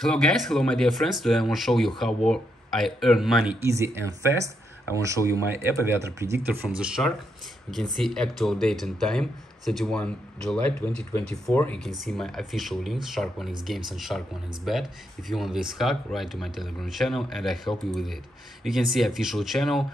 Hello guys, hello my dear friends. Today I want to show you how I earn money easy and fast. I want to show you my app Aviator Predictor from the Shark. You can see actual date and time, 31 July 2024. You can see my official links, Shark 1x Games and Shark 1x Bet. If you want this hack, write to my Telegram channel and I help you with it. You can see official channel,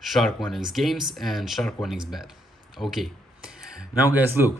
Shark 1x Games and Shark 1x Bet. Okay, now guys look,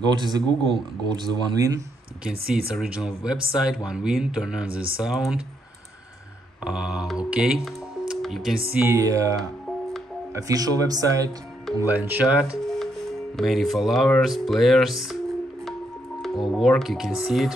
go to the Google, go to the 1WIN. You can see its original website 1WIN turn on the sound. Uh, okay. You can see uh, official website online chat many followers players all work you can see it.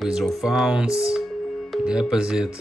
Withdraw funds deposit.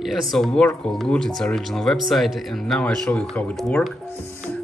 Yes all work all good it's original website and now i show you how it work.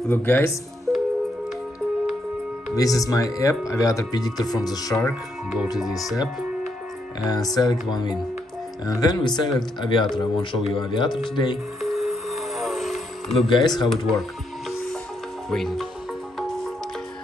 Look guys this is my app, Aviator Predictor from the Shark. Go to this app and select 1WIN. And then we select Aviator. I won't show you Aviator today. Look guys, how it work. Wait.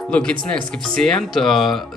Look, it's next coefficient. Uh,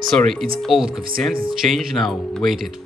sorry, it's old coefficient. It's changed now. Wait it.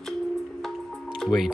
Wait.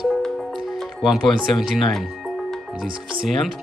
1.79 this coefficient.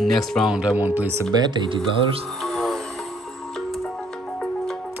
Next round I want place a bet, $80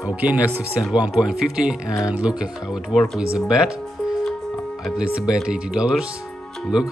okay next coefficient 1.50 and look at how it works with the bet. I placed a bet $80 look.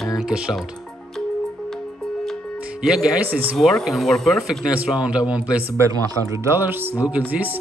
And cash out. Yeah guys it's work and work perfect. Next round I won't place a bet $100 look at this.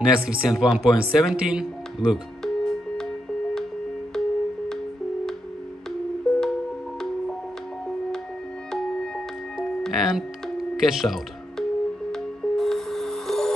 Next coefficient 1.17 look and cash out.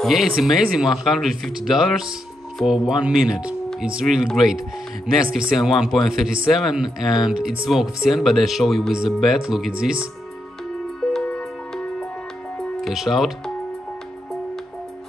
Yeah, it's amazing, $150 for one minute. It's really great. Next coefficient 1.37 and it's small coefficient, but I show you with the bet. Look at this. Cash out.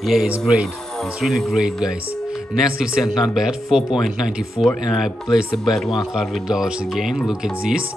Yeah, it's great. It's really great, guys. Next coefficient not bad, 4.94 and I place a bet $100 again. Look at this.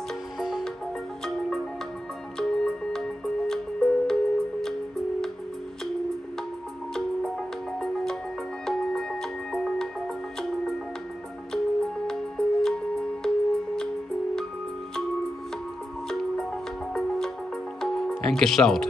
And cash out.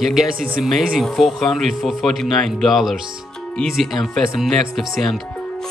Yeah guys, it's amazing, 400 for $49. Easy and fast and next coefficient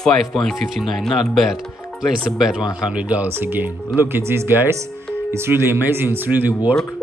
5.59, not bad. Place a bet $100 again. Look at this guys, it's really amazing, it's really work.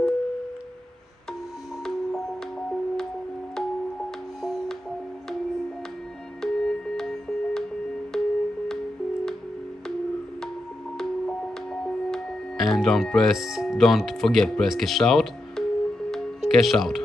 And don't press don't forget press cash out. Cash out.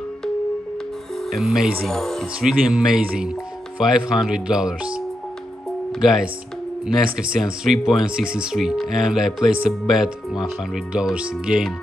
Amazing. It's really amazing. $500 guys next coefficient 3.63 and I place a bet $100 again.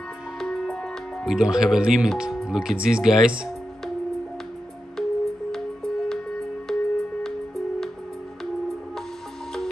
We don't have a limit. Look at this guys.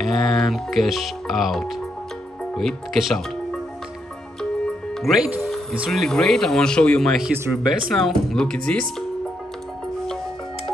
And cash out. Wait cash out great. It's really great. I want to show you my history bets now. Look at this.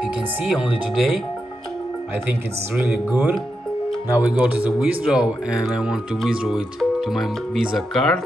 You can see only today. I think it's really good. Now we go to the withdraw and i want to withdraw it to my visa card.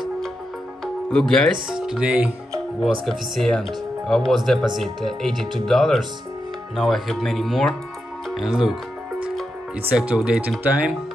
Look guys today was coefficient uh, was deposit uh, 82 dollars. Now i have many more. And look it's actual date and time.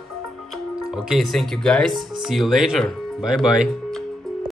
Okay thank you guys. See you later. Bye bye